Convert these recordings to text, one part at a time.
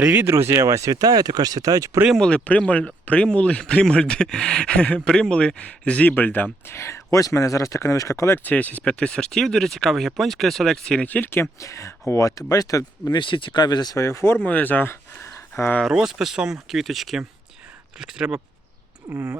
Привіт, друзі! Я вас вітаю. Також вітають примули, примуль, примули, примульди, примули Зібельда. Ось в мене зараз така невеличка колекція з п'яти сортів, дуже цікавих японської селекції, не тільки. От. Бачите, вони всі цікаві за своєю формою, за е, розписом квіточки. Трошки треба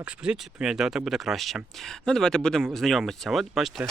експозицію поміняти, да, так буде краще. Ну, давайте будемо знайомитися. От бачите,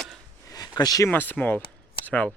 Кашіма Смол. Смел.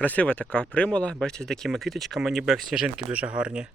Красива така примула, бачите, з такими квіточками, ніби як сніжинки дуже гарні.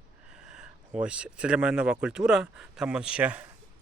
Ось. Це для мене нова культура. Там он ще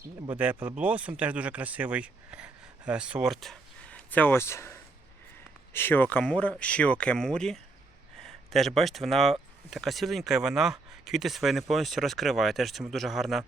буде Apple Blossom, теж дуже красивий е, сорт. Це ось Шіокамура, Шіокемурі. Теж бачите, вона така сіленька і вона квіти свої не повністю розкриває. Теж в цьому дуже гарна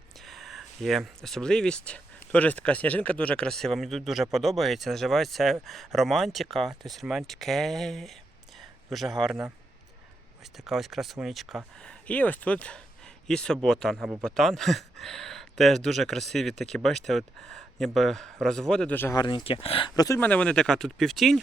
є особливість. Теж така сніжинка дуже красива, мені дуже подобається. Називається Романтика. Тобто романтика. Дуже гарна. Ось така ось красунечка. І ось тут і соботан або ботан. Теж дуже красиві такі, бачите, от, ніби розводи дуже гарненькі. Ростуть в мене вони така тут півтінь.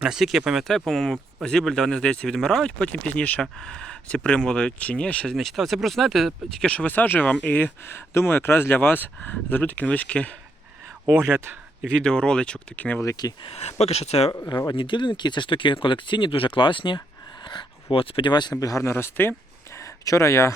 Наскільки я пам'ятаю, по-моєму, зібельда вони, здається, відмирають потім пізніше. Ці примули чи ні, ще не читав. Це просто, знаєте, тільки що висаджую вам і думаю, якраз для вас зроблю такий невеличкий огляд відеороличок такий невеликий. Поки що це е, одні ділянки, це штуки колекційні, дуже класні. От, сподіваюся, вони будуть гарно рости. Вчора я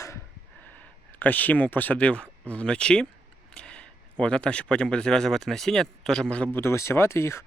кашіму посадив вночі. От, там ще потім буде зав'язувати насіння, теж можливо буду висівати їх.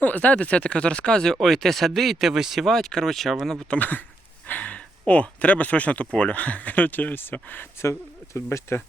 Ну, знаєте, це я так розказую, ой, те сади, те висівати, коротше, а воно потім. О, треба срочно тополю. Коротше, все. Це тут, бачите,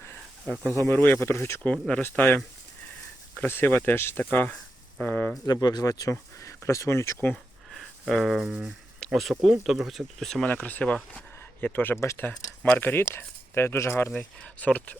е, конгломерує потрошечку, наростає. Красива теж така, е, забув як звати цю красунечку е, осоку. Добре, тут ось у мене красива є теж, бачите, Маргарит. Теж дуже гарний сорт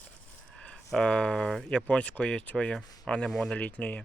е, японської цієї анемони літньої.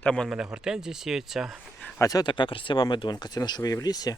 Там в мене гортензії сіються. А це така красива медунка. Це нашої в лісі.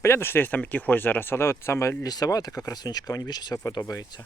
Понятно, що є там які хоч зараз, але от саме лісова така красунечка мені більше всього подобається.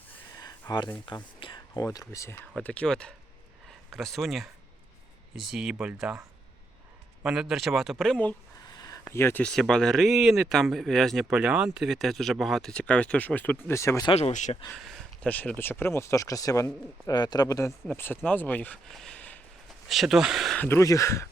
Гарненька. О, друзі. От от красуні Зібольда. У мене, до речі, багато примул. Є ті всі балерини, там різні поліантові, теж дуже багато цікавих. Тож ось тут десь я висаджував ще. Теж рядочок примул, це теж красиво. Е, Треба буде написати назву їх. Ще до других,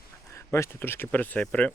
бачите, трошки перед цей. При...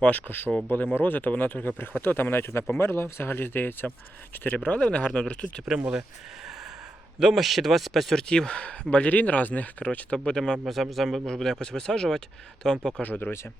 Важко, що були морози, то вона трохи прихватила, там навіть одна померла взагалі, здається. Чотири брали, вони гарно ростуть, ці примули. Дома ще 25 сортів балерін різних. Коротше, то будемо, за- за- може будемо якось висаджувати, то вам покажу, друзі.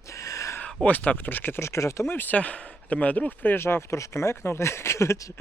Ось так, трошки, трошки вже втомився. До мене друг приїжджав, трошки мекнули. Коротше.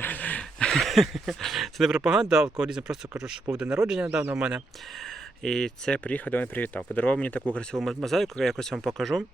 Це не пропаганда, алкоголізм, просто кажу, що був день народження недавно в мене. І це приїхав до мене привітав. Подарував мені таку красиву мо- мозаїку, я якось вам покажу.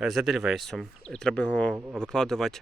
е, З Едельвейсом. Треба його викладувати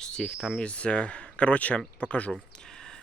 з цих там із. е, Коротше, покажу.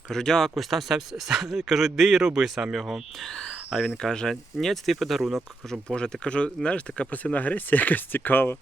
Кажу, дякую, сам, сам, сам кажу, йди і роби сам його. А він каже, ні, це твій подарунок. Кажу, боже, ти кажу, знаєш, така пасивна агресія якась цікава.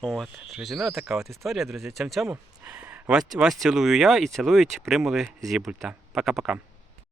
От, друзі, ну така от історія, друзі. Цьому цьому. Вас, вас цілую я і цілують примули Зібульта. Пока-пока.